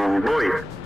con Void.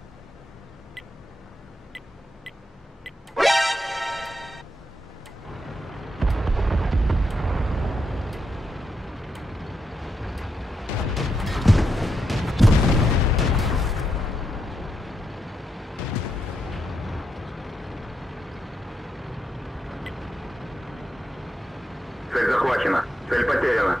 Цель потеряна.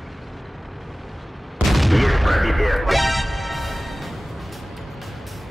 Есть пробитие.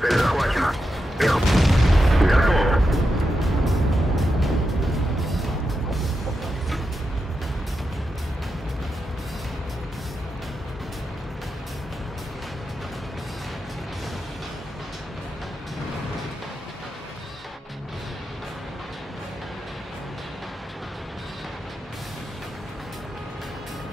Цель захвачена. Эх.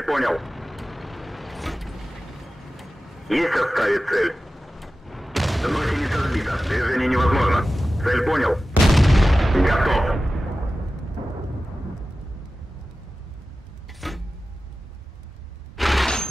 Цель понял. Есть отставить цель. Гусеница сбита. Движение невозможно. Цель понял. Готов.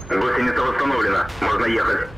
Гусеница восстановлена. Можно ехать.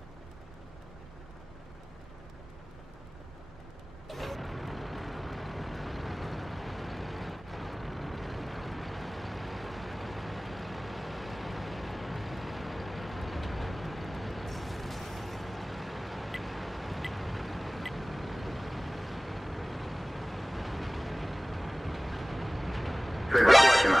Цель захвачена.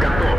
Готов.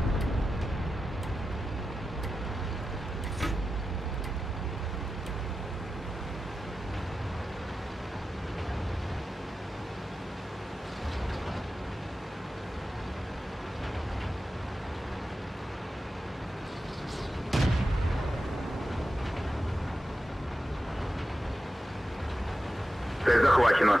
Цель захвачена.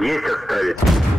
Есть оставить.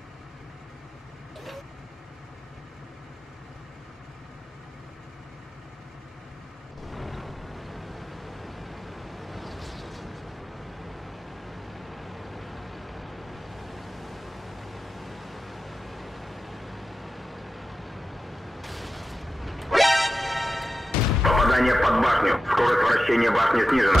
Попадание под башню. Скорость вращения башни снижена.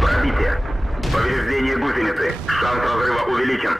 Пробитие. Повреждение гусеницы. Шанс разрыва увеличен.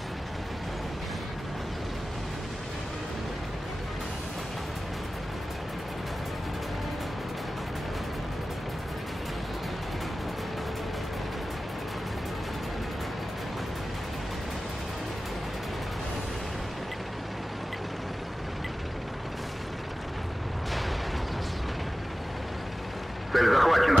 Цель захвачена.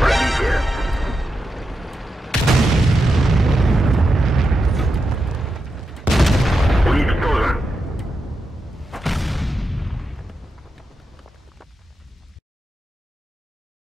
Пробитие.